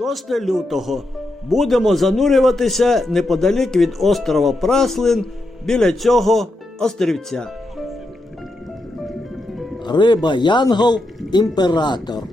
6 лютого. Будемо занурюватися неподалік від острова Праслин біля цього острівця. Риба Янгол імператор.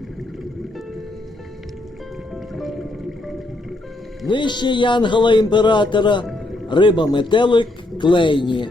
Нижче Янгола імператора риба метелик клейні.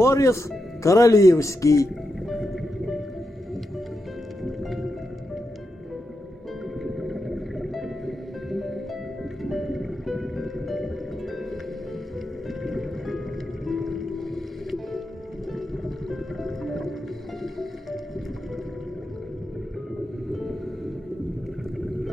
Коріс королівський.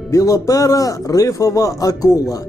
Білопера рифова акула.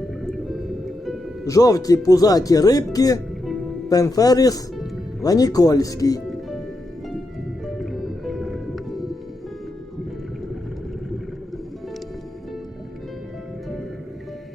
Жовті пузаті рибки Пемферіс Ванікольський.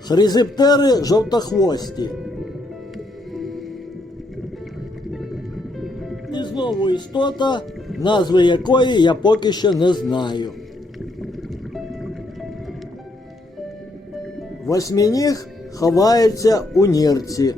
Хризиптери жовтохвості. І знову істота, назви якої я поки що не знаю. Восьминіг ховається у нірці.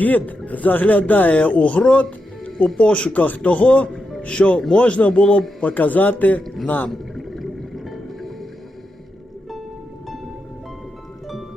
Гід заглядає у грот у пошуках того, що можна було б показати нам.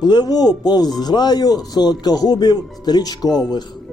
Пливу повз граю солодкогубів стрічкових.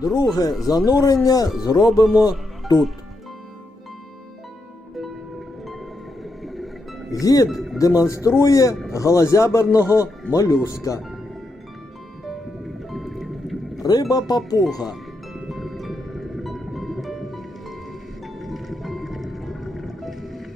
Друге занурення зробимо тут. Гід демонструє голозяберного молюска. Риба папуга.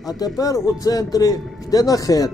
А тепер у центрі ктенохет,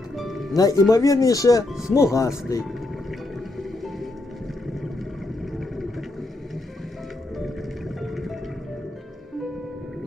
найімовірніше смугастий.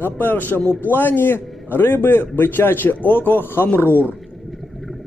На першому плані риби бичаче око хамрур.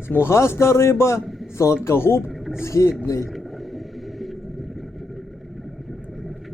Смугаста риба солодкогуб східний.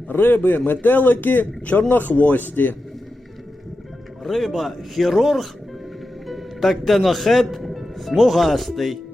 Риби метелики чорнохвості. Риба хірург та ктенохет смугастий.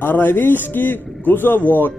Аравійський кузовок.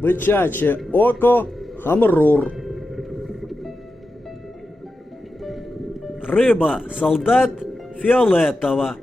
Бичаче око хамрур. Риба солдат фіолетова.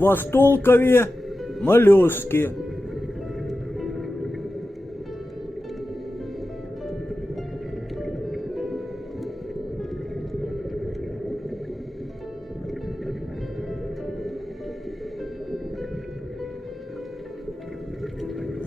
Двостолкові молюски.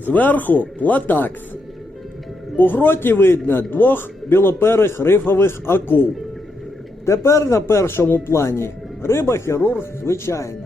Зверху платакс. У гроті видно двох білоперих рифових акул. Тепер на першому плані риба хірург звичайна.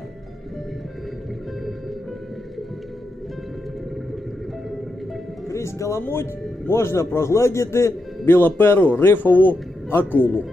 Крізь каламуть можна прогледіти білоперу рифову акулу.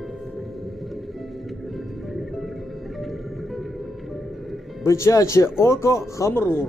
Бичаче око хамрур.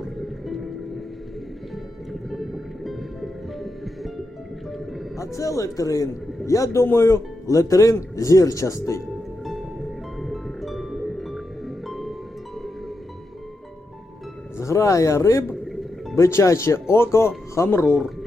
А це летрин. Я думаю, летрин зірчастий. Зграя риб, бичаче око, хамрур.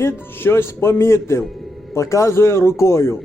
Гід щось помітив, показує рукою.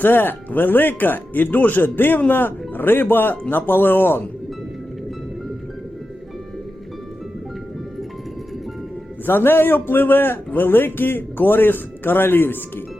Це велика і дуже дивна риба Наполеон. За нею пливе великий коріс королівський.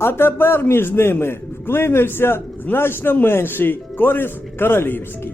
А тепер між ними вклинився значно менший коріс королівський.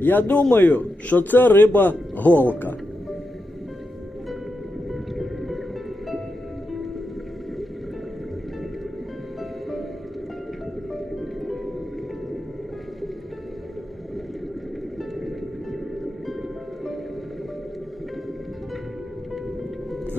Я думаю, що це риба голка.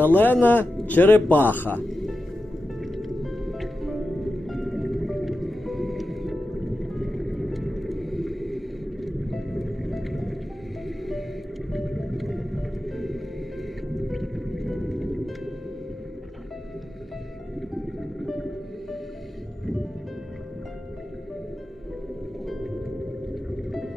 Зелена черепаха.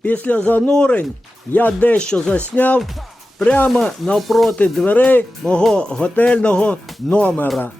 Після занурень я дещо засняв прямо навпроти дверей мого готельного номера.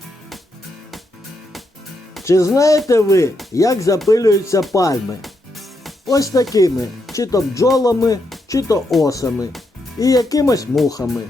Чи знаєте ви, як запилюються пальми? Ось такими, чи то бджолами, чи то осами, і якимось мухами.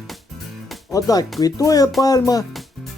Отак квітує пальма,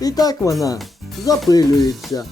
і так вона запилюється.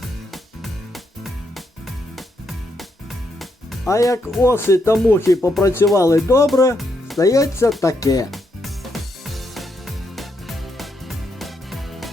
А як оси та мухи попрацювали добре, стається таке.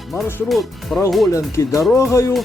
Маршрут прогулянки дорогою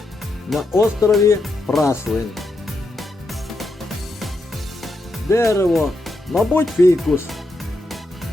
на острові Праслин. Дерево, мабуть, фікус.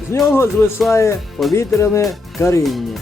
З нього звисає повітряне коріння.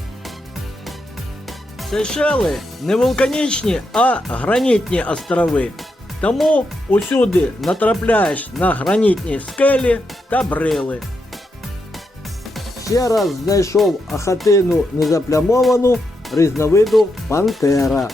Сейшели не вулканічні, а гранітні острови. Тому усюди натрапляєш на гранітні скелі та брили. Ще раз знайшов ахатину незаплямовану різновиду пантера.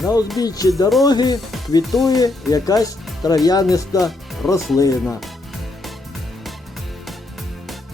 На узбіччі дороги квітує якась трав'яниста рослина.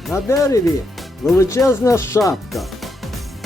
На дереві величезна шапка.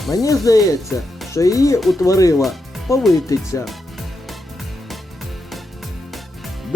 Мені здається, що її утворила повитиця.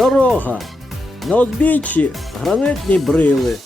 Дорога. На узбіччі гранитні брили.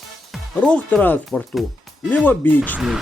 Рух транспорту лівобічний.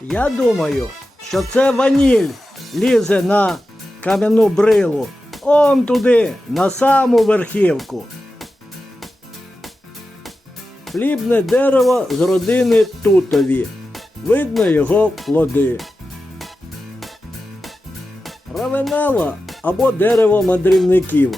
Я думаю, що це ваніль лізе на кам'яну брилу. Он туди, на саму верхівку. Хлібне дерево з родини тутові. Видно його плоди. Равенала або дерево мандрівників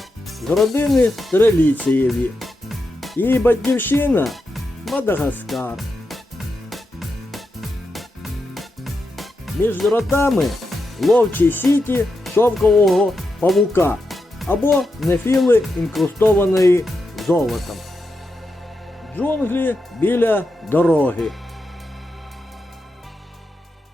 з родини Стреліцієві. Її батьківщина Мадагаскар. Між дротами ловчі сіті шовкового павука або нефіли інкрустованої золотом. Джунглі біля дороги.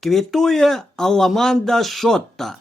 Квітує аламанда шотта,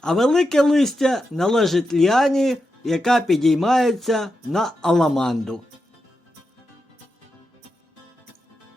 а велике листя належить ліані, яка підіймається на аламанду.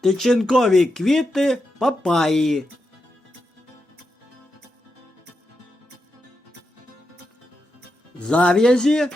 Тичинкові квіти папаї. зав'язі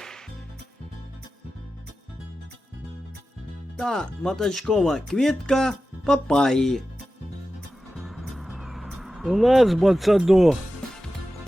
та моточкова квітка папаї. У нас в ботсаду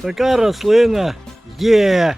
така рослина є.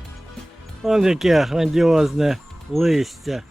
Вон яке грандіозне листя.